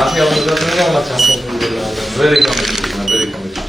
আজকে আপনার কাছে কেমন আছে ভেরি কমিটি ভেরি কমিটি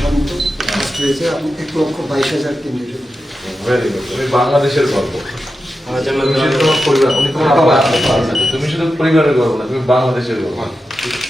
শান্ত ফার্স্ট হয়েছে আপনি এক লক্ষ বাইশ হাজার কেন্দ্রীয় ভেরি গুড তুমি বাংলাদেশের আমার জন্য তুমি শুধু তোমার পরিবার উনি তোমার বাবা তুমি শুধু পরিবারের গর্ব না তুমি বাংলাদেশের গর্ব।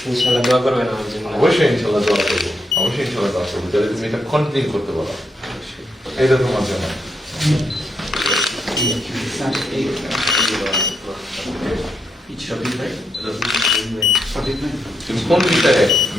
ইনশাআল্লাহ দোয়া করবেন আমার জন্য অবশ্যই ইনশাল্লাহ দোয়া করব অবশ্যই ইনশাল্লাহ দোয়া করব যাতে তুমি এটা কন্টিনিউ করতে পারো। এটা তোমার জন্য।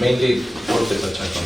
মেইনলি পড়তে চাচ্ছ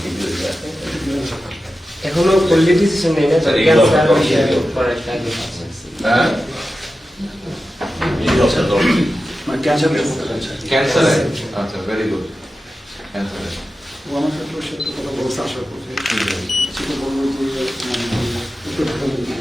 এখন ফুললি নেই না। হ্যাঁ। মানে ক্যান্সার ক্যান্সারে আচ্ছা ভেরি গুড ক্যান্সারে আমার সাথে সাথে কথা বলতে আশা করছে সেটা বলব যে মানে, উত্তর ঢাকা মেডিকেল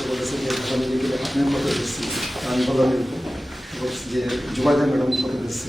বলেছে যে ঢাকা মেডিকেল আপনার কথা দিচ্ছি। আমি বললাম এরকম বলছি যে জুবাইদা ম্যাডাম কথা দিচ্ছি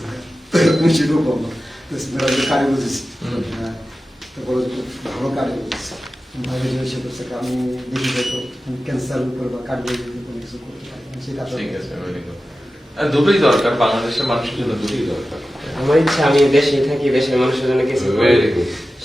আমি সেটাও বললাম ম্যাডাম যে কারে বুঝেছি বলে যে ভালো কারে বুঝেছি ভাবে যে করছে আমি দেখি যে তো ক্যান্সার উপর বা কার্ডিওলজির উপর কিছু করতে পারি সেটা ঠিক আছে দুটোই দরকার বাংলাদেশের মানুষের জন্য দুটোই দরকার। আমার ইচ্ছা আমি দেশেই থাকি দেশের মানুষের জন্য কিছু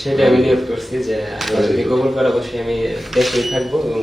সেটা আমি নিয়োগ করছি যে আল্লাহ যদি কবুল করে অবশ্যই আমি দেশেই থাকব এবং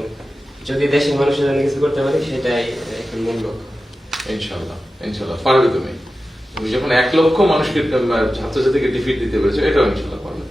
যদি দেশের মানুষের জন্য কিছু করতে পারি সেটাই এখন মূল লক্ষ্য। ইনশাল্লাহ ইনশাল্লাহ পারবে তুমি। তুমি যখন এক লক্ষ মানুষকে ছাত্রছাত্রীকে ডিফিট দিতে পেরেছ এটাও ইনশাল্লাহ পারবে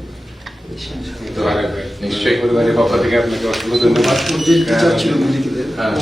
নিশ্চয়ই। পরিবারের পক্ষ থেকে আপনাকে অসংখ্য ধন্যবাদ। ওর যে টিচার ছিল মেডিকেলের হ্যাঁ।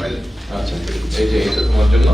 পারলেন আচ্ছা। এই যে এটা তোমার জন্য।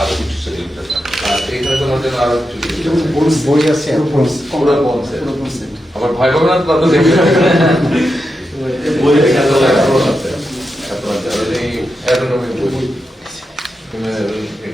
আরও কিছু এখানে তোমার জন্য আরও কিছু বই আছে, আবার ভয় পাবে না তো বাদ দেবে বই এত লাগল আছে এত আছে আর এই অ্যাটোনমি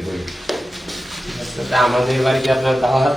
বই আমাদের বাড়িতে আপনার দাওয়াত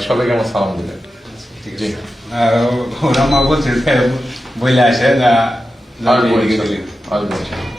সবাইকে আমার সালাম দিলেন ওরা মা বলছে যে আসে না আর আর তুমি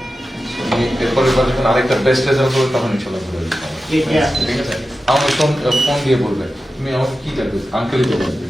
এরপরে যখন আরেকটা বেস্ট রেজাল্ট হবে তখন ইনশাল্লাহ ঘুরে ঠিক আছে? আমাকে ফোন ফোন দিয়ে বলবে তুমি আমাকে কি লাগবে? আঙ্কেলই তো বলবে।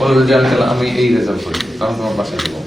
বলবে যে আঙ্কেল আমি এই রেজাল্ট করি তখন তোমার বাসায় দেবো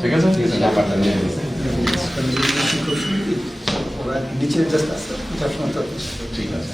ঠিক আছে? ঠিক আছে ব্যাপারটা নিয়ে ওরা নিচে just আছে, যার সঙ্গে ঠিক আছে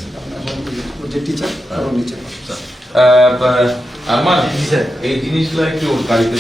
যে টিচার তারও নিচে আহ, বা- আরমান এই জিনিসগুলো একটু গাড়িতে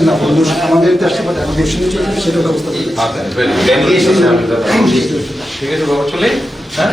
না অন্য- আমাদের দেশে বাট এখন দর্শনে চলছে সেটা ব্যবস্থা। আচ্ছা. ঠিক আছে বাবা চলে হ্যাঁ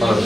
ভালো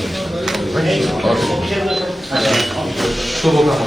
শুভকামনা